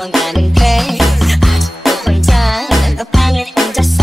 도망가는 돼 아직도 혼자 너 방에 앉아서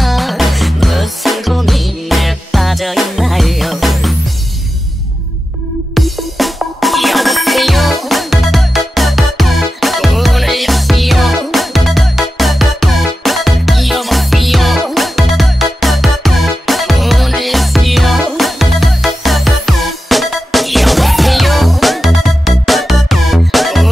무슨 고민에 빠져있나?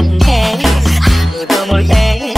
anh nghe người tôi mỗi em